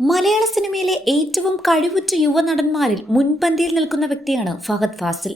മലയാള സിനിമയിലെ ഏറ്റവും കഴിവുറ്റ യുവനടന്മാരിൽ മുൻപന്തിയിൽ നിൽക്കുന്ന വ്യക്തിയാണ് ഫഹദ് ഫാസിൽ.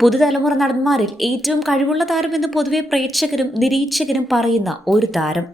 പുതുതലമുറ നടന്മാരിൽ ഏറ്റവും കഴിവുള്ള താരമെന്ന് പൊതുവെ പ്രേക്ഷകരും നിരീക്ഷകരും പറയുന്ന ഒരു താരം.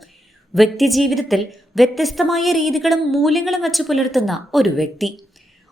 വ്യക്തിജീവിതത്തിൽ വ്യത്യസ്തമായ രീതികളും മൂല്യങ്ങളും വച്ച് പുലർത്തുന്ന ഒരു വ്യക്തി.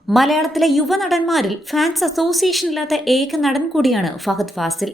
മലയാളത്തിലെ യുവനടന്മാരിൽ ഫാൻസ് അസോസിയേഷൻ ഇല്ലാത്ത ഏക നടൻ കൂടിയാണ് ഫഹദ് ഫാസിൽ.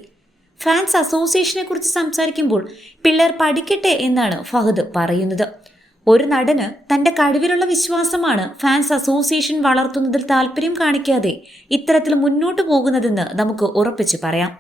ഫാൻസ് അസോസിയേഷനെ കുറിച്ച് സംസാരിക്കുമ്പോൾ പിള്ളേർ പഠിക്കട്ടെ എന്നാണ് ഫഹദ് പറയുന്നത്. ഒരു നടന് തന്റെ കഴിവിലുള്ള വിശ്വാസമാണ് ഫാൻസ് അസോസിയേഷൻ വളർത്തുന്നതിൽ താല്പര്യം കാണിക്കാതെ ഇത്തരത്തിൽ മുന്നോട്ടു പോകുന്നതെന്ന് നമുക്ക് ഉറപ്പിച്ചു പറയാം.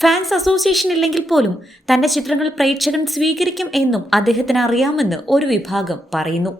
ഫാൻസ് അസോസിയേഷൻ ഇല്ലെങ്കിൽ പോലും തന്റെ ചിത്രങ്ങൾ പ്രേക്ഷകൻ സ്വീകരിക്കും എന്നും അദ്ദേഹത്തിന് അറിയാമെന്ന് ഒരു വിഭാഗം പറയുന്നു.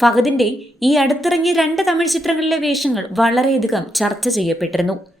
ഫഹദിന്റെ ഈ അടുത്തിറങ്ങിയ രണ്ട് തമിഴ് ചിത്രങ്ങളിലെ വേഷങ്ങൾ വളരെയധികം ചർച്ച ചെയ്യപ്പെട്ടിരുന്നു.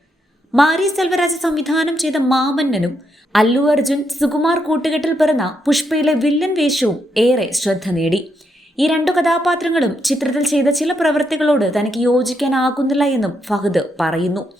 മാരി സെൽവരാജ് സംവിധാനം ചെയ്ത മാമന്നനും അല്ലു അർജുൻ സുകുമാർ കൂട്ടുകെട്ടിൽ പിറന്ന പുഷ്പയിലെ വില്ലൻ വേഷവും ഏറെ ശ്രദ്ധ നേടി. ഈ രണ്ടു കഥാപാത്രങ്ങളും ചിത്രത്തിൽ ചെയ്ത ചില പ്രവൃത്തികളോട് തനിക്ക് യോജിക്കാനാകുന്നില്ല എന്നും ഫഹദ് പറയുന്നു.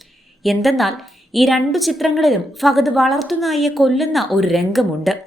എന്തെന്നാൽ ഈ രണ്ടു ചിത്രങ്ങളിലും ഫഹദ് വളർത്തുനായെ കൊല്ലുന്ന ഒരു രംഗമുണ്ട്.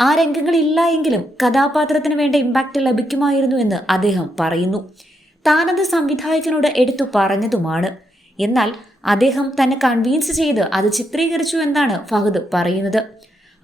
ആ രംഗങ്ങളില്ല എങ്കിലും കഥാപാത്രത്തിന് വേണ്ട ഇമ്പാക്റ്റ് ലഭിക്കുമായിരുന്നു എന്ന് അദ്ദേഹം പറയുന്നു. താനത് സംവിധായകനോട് എടുത്തു പറഞ്ഞതുമാണ്. എന്നാൽ അദ്ദേഹം തന്നെ കൺവീൻസ് ചെയ്ത് അത് ചിത്രീകരിച്ചു എന്നാണ് ഫഹദ് പറയുന്നത്.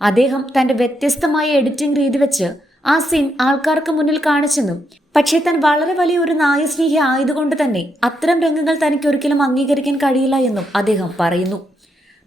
അദ്ദേഹം തന്റെ വ്യത്യസ്തമായ എഡിറ്റിംഗ് രീതി വെച്ച് ആ സീൻ ആൾക്കാർക്ക് മുന്നിൽ കാണിച്ചെന്നും പക്ഷേ താൻ വളരെ വലിയ ഒരു നായസ്നേഹി ആയതുകൊണ്ട് തന്നെ അത്തരം രംഗങ്ങൾ തനിക്ക് ഒരിക്കലും അംഗീകരിക്കാൻ കഴിയില്ല എന്നും അദ്ദേഹം പറയുന്നു.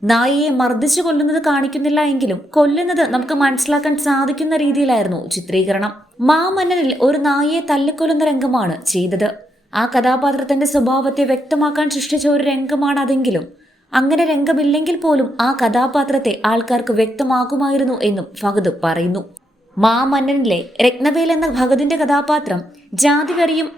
നായയെ മർദ്ദിച്ചു കൊല്ലുന്നത് കാണിക്കുന്നില്ല എങ്കിലും കൊല്ലുന്നത് നമുക്ക് മനസ്സിലാക്കാൻ സാധിക്കുന്ന രീതിയിലായിരുന്നു ചിത്രീകരണം. മാമന്നനിൽ ഒരു നായയെ തല്ലിക്കൊല്ലുന്ന രംഗമാണ് ചെയ്തത്. ആ കഥാപാത്രത്തിന്റെ സ്വഭാവത്തെ വ്യക്തമാക്കാൻ സൃഷ്ടിച്ച ഒരു രംഗമാണ് അതെങ്കിലും. അങ്ങനെ രംഗമില്ലെങ്കിൽ പോലും ആ കഥാപാത്രത്തെ ആൾക്കാർക്ക് വ്യക്തമാക്കുമായിരുന്നു എന്നും ഫഹദ് പറയുന്നു. മാമന്നനിലെ രത്നവേൽ എന്ന ഭഗതിന്റെ കഥാപാത്രം ജാതിവെറിയും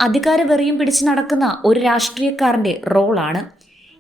അധികാരവെറിയും പിടിച്ചു നടക്കുന്ന ഒരു രാഷ്ട്രീയക്കാരന്റെ റോളാണ്.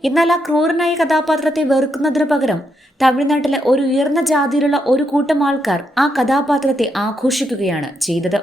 എന്നാൽ ആ ക്രൂരനായ കഥാപാത്രത്തെ വെറുക്കുന്നതിന് പകരം തമിഴ്നാട്ടിലെ ഒരു ഉയർന്ന ജാതിയിലുള്ള ഒരു കൂട്ടം ആൾക്കാർ ആ കഥാപാത്രത്തെ ആഘോഷിക്കുകയാണ് ചെയ്തത്.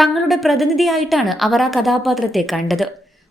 തങ്ങളുടെ പ്രതിനിധിയായിട്ടാണ് അവർ ആ കഥാപാത്രത്തെ കണ്ടത്.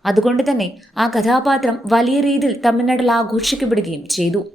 അതുകൊണ്ട് തന്നെ ആ കഥാപാത്രം വലിയ രീതിയിൽ തമിഴ്നാട്ടിൽ ആഘോഷിക്കപ്പെടുകയും ചെയ്തു.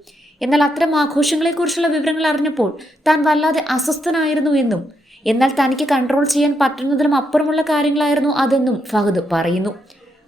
എന്നാൽ അത്തരം ആഘോഷങ്ങളെക്കുറിച്ചുള്ള വിവരങ്ങൾ അറിഞ്ഞപ്പോൾ താൻ വല്ലാതെ അസ്വസ്ഥനായിരുന്നു എന്നും എന്നാൽ തനിക്ക് കൺട്രോൾ ചെയ്യാൻ പറ്റുന്നതിനും അപ്പുറമുള്ള കാര്യങ്ങളായിരുന്നു അതെന്നും ഫഹദ് പറയുന്നു.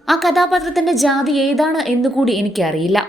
ആ കഥാപാത്രത്തിന്റെ ജാതി ഏതാണ് എന്നുകൂടി എനിക്കറിയില്ല.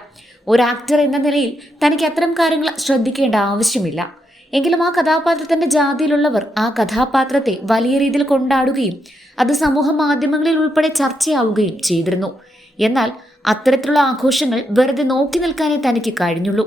ഒരു ആക്ടർ എന്ന നിലയിൽ തനിക്ക് അത്തരം കാര്യങ്ങൾ ശ്രദ്ധിക്കേണ്ട ആവശ്യമില്ല. എങ്കിലും ആ കഥാപാത്രത്തിന്റെ ജാതിയിലുള്ളവർ ആ കഥാപാത്രത്തെ വലിയ രീതിയിൽ കൊണ്ടാടുകയും അത് സമൂഹ മാധ്യമങ്ങളിൽ ഉൾപ്പെടെ ചർച്ചയാവുകയും ചെയ്തിരുന്നു. എന്നാൽ അത്തരത്തിലുള്ള ആഘോഷങ്ങൾ വെറുതെ നോക്കി നിൽക്കാനേ തനിക്ക് കഴിഞ്ഞുള്ളൂ.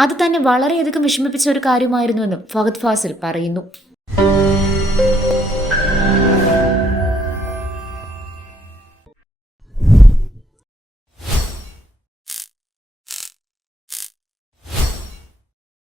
അത് തന്നെ വളരെയധികം വിഷമിപ്പിച്ച ഒരു കാര്യമായിരുന്നുവെന്നും ഫഹദ് ഫാസിൽ പറയുന്നു.